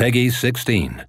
PEGI 16.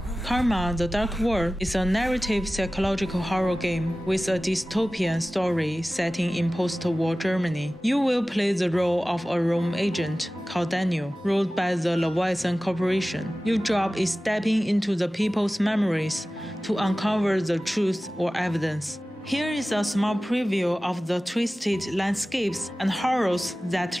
Karma The Dark World is a narrative psychological horror game with a dystopian story setting in post war Germany. You will play the role of a Roam agent called Daniel, ruled by the Leviathan Corporation. Your job is stepping into the people's memories to uncover the truth or evidence. Here is a small preview of the twisted landscapes and horrors that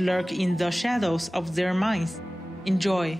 lurk in the shadows of their minds. Enjoy!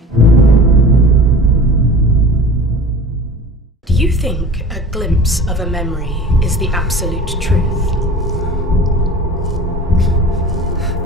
Think a glimpse of a memory is the absolute truth?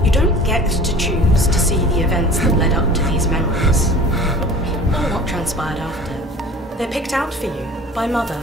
You don't get to choose to see the events that led up to these memories, or what transpired after. They're picked out for you by Mother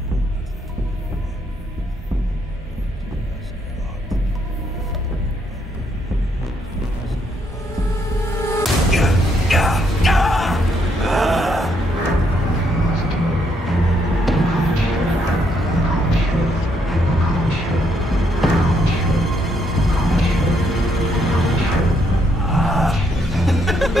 we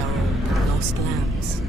are all lost lambs.